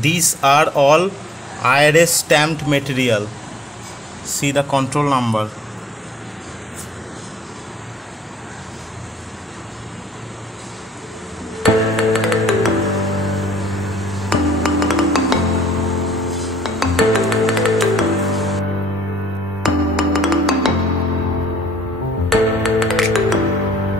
these are all IRS stamped material. See the control number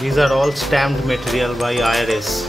these are all stamped material by IRS